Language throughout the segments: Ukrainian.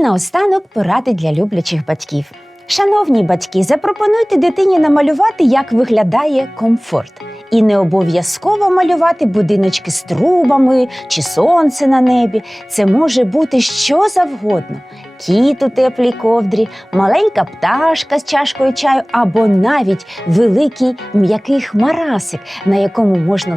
наостанок поради для люблячих батьків. Шановні батьки, запропонуйте дитині намалювати, як виглядає комфорт. І не обов'язково малювати будиночки з трубами чи сонце на небі. Це може бути що завгодно: кіт у теплій ковдрі, маленька пташка з чашкою чаю, або навіть великий м'який хмарасик, на якому можна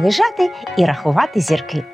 лежати і рахувати зірки.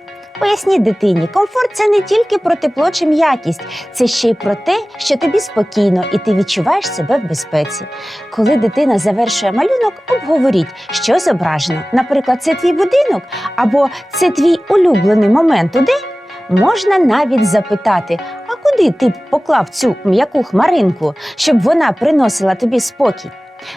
Поясніть дитині, комфорт це не тільки про тепло чи м'якість, це ще й про те, що тобі спокійно і ти відчуваєш себе в безпеці. Коли дитина завершує малюнок, обговоріть, що зображено. Наприклад, це твій будинок або це твій улюблений момент день. Можна навіть запитати, а куди ти поклав цю м'яку хмаринку, щоб вона приносила тобі спокій?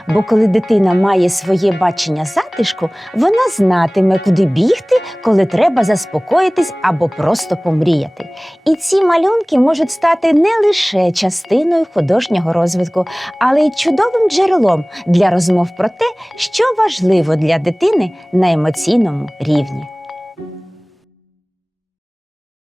Бо коли дитина має своє бачення затишку, вона знатиме, куди бігти, коли треба заспокоїтись або просто помріяти. І ці малюнки можуть стати не лише частиною художнього розвитку, але й чудовим джерелом для розмов про те, що важливо для дитини на емоційному рівні.